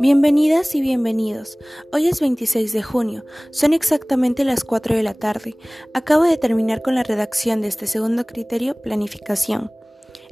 Bienvenidas y bienvenidos. Hoy es 26 de junio, son exactamente las 4 de la tarde. Acabo de terminar con la redacción de este segundo criterio, planificación.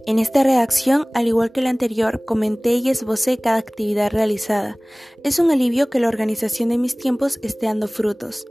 En esta redacción, al igual que la anterior, comenté y esbocé cada actividad realizada. Es un alivio que la organización de mis tiempos esté dando frutos.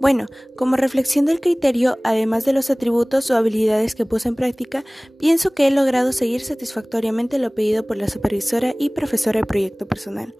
Bueno, como reflexión del criterio, además de los atributos o habilidades que puse en práctica, pienso que he logrado seguir satisfactoriamente lo pedido por la supervisora y profesora de proyecto personal.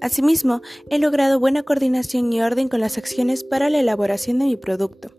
Asimismo, he logrado buena coordinación y orden con las acciones para la elaboración de mi producto.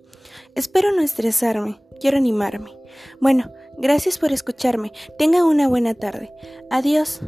Espero no estresarme, quiero animarme. Bueno, gracias por escucharme. Tengan una buena tarde. Adiós.